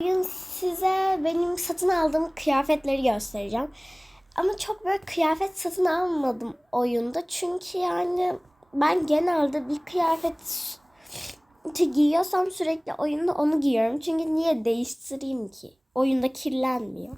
Bugün size benim satın aldığım kıyafetleri göstereceğim. Ama çok böyle kıyafet satın almadım oyunda. Çünkü yani ben genelde bir kıyafet giyiyorsam sürekli oyunda onu giyiyorum. Çünkü niye değiştireyim ki? Oyunda kirlenmiyor.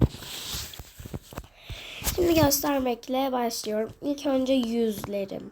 Şimdi göstermekle başlıyorum. İlk önce yüzlerim.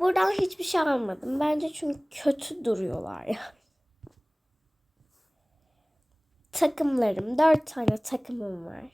Buradan hiçbir şey almadım. Bence çünkü kötü duruyorlar ya. Takımlarım. Dört tane takımım var.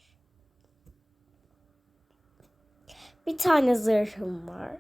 Bir tane zırhım var.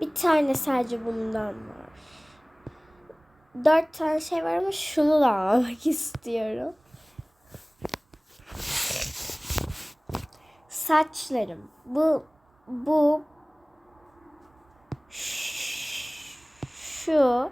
Bir tane sadece bundan var. Dört tane şey var ama şunu da almak istiyorum. Saçlarım. Bu bu şu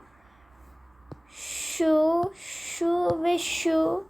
şu şu ve şu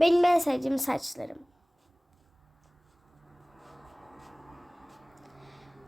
benim en sevdiğim saçlarım.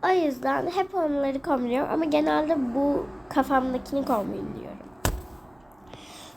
O yüzden hep onları kombinliyorum ama genelde bu kafamdakini kombinliyorum.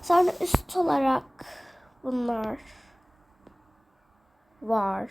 Sonra üst olarak bunlar var.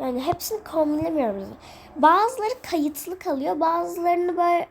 Yani hepsini kombinlemiyorum. Bazıları kayıtlı kalıyor. Bazılarını böyle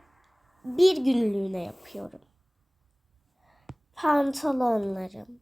bir günlüğüne yapıyorum. Pantolonlarım.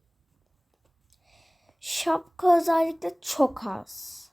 Şapka özellikle çok az.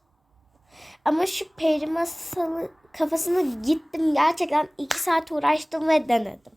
Ama şu peri masalı kafasına gittim. Gerçekten iki saat uğraştım ve denedim.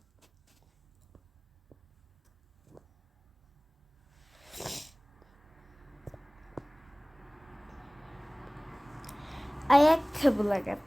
Ayakkabılarım.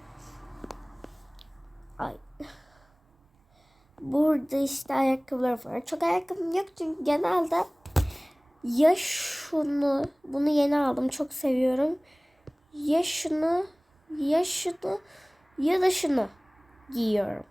Ay. Burada işte ayakkabılar var. Çok ayakkabım yok çünkü genelde ya şunu, bunu yeni aldım çok seviyorum. Ya şunu, ya şunu ya da şunu giyiyorum.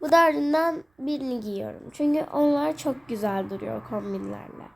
Bu dördünden birini giyiyorum. Çünkü onlar çok güzel duruyor kombinlerle.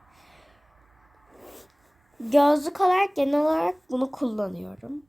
Gözlük olarak genel olarak bunu kullanıyorum.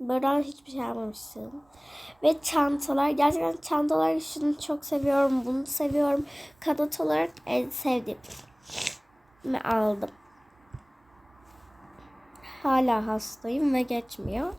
Buradan hiçbir şey almamışsın. Ve çantalar. Gerçekten çantalar şunu çok seviyorum. Bunu seviyorum. Kanat olarak en sevdiğim. Ve aldım. Hala hastayım ve geçmiyor.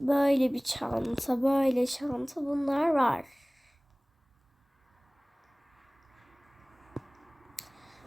Böyle bir çanta, böyle çanta bunlar var.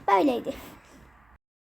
Böyleydi.